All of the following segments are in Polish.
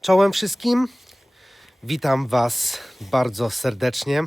Czołem wszystkim. Witam Was bardzo serdecznie.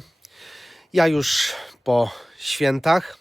Ja już po świętach.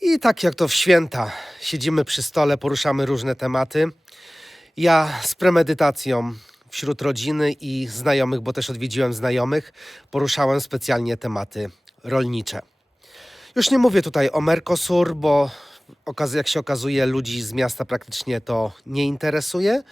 I tak jak to w święta, siedzimy przy stole, poruszamy różne tematy. Ja z premedytacją wśród rodziny i znajomych, bo też odwiedziłem znajomych, poruszałem specjalnie tematy rolnicze. Już nie mówię tutaj o Mercosur, bo jak się okazuje, ludzi z miasta praktycznie to nie interesuje,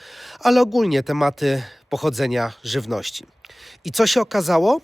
ale ogólnie tematy pochodzenia żywności. I co się okazało?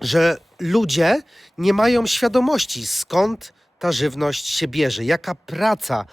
Że ludzie nie mają świadomości, skąd ta żywność się bierze, jaka praca,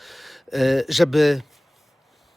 y, żeby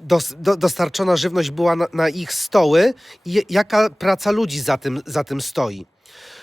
dos, do, dostarczona żywność była na, ich stoły i jaka praca ludzi za tym, za tym stoi.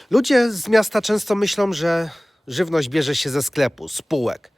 Ludzie z miasta często myślą, że żywność bierze się ze sklepu, z półek.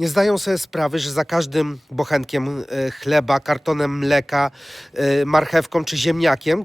Nie zdają sobie sprawy, że za każdym bochenkiem e, chleba, kartonem mleka, e, marchewką czy ziemniakiem, e,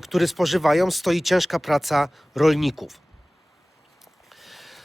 który spożywają, stoi ciężka praca rolników.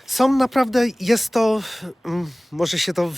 Są naprawdę, jest to, mm, może się to,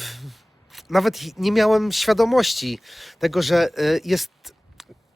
nawet nie miałem świadomości tego, że jest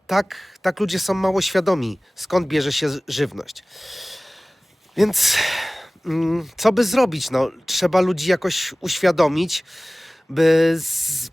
tak, tak ludzie są mało świadomi, skąd bierze się żywność. Więc co by zrobić? No, trzeba ludzi jakoś uświadomić, by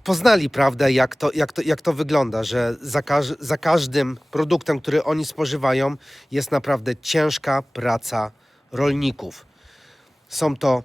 poznali prawdę, jak to, jak, to, jak to wygląda, że za, każ, za każdym produktem, który oni spożywają, jest naprawdę ciężka praca rolników. Są to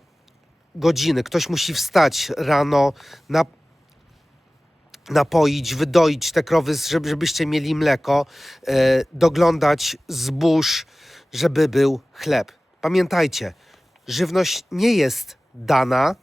godziny. Ktoś musi wstać rano, na, napoić, wydoić te krowy, żeby, żebyście mieli mleko, e, doglądać zbóż, żeby był chleb. Pamiętajcie, żywność nie jest dana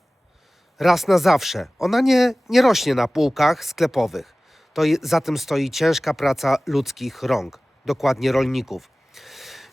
raz na zawsze. Ona nie, nie rośnie na półkach sklepowych. To za tym stoi ciężka praca ludzkich rąk, dokładnie rolników.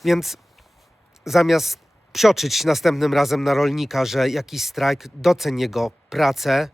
Więc zamiast psioczyć następnym razem na rolnika, że jakiś strajk, doceń jego pracę,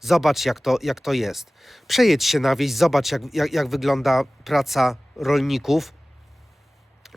zobacz jak to, jak to jest. Przejedź się na wieś, zobacz jak, jak, jak wygląda praca rolników.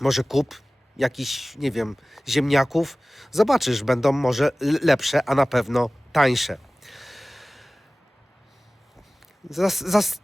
Może kup jakiś, nie wiem, ziemniaków. Zobaczysz, będą może lepsze, a na pewno tańsze.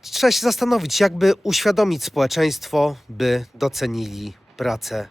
Trzeba się zastanowić, jakby uświadomić społeczeństwo, by docenili pracę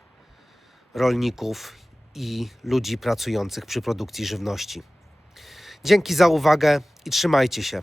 rolników i ludzi pracujących przy produkcji żywności. Dzięki za uwagę i trzymajcie się.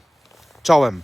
Czołem.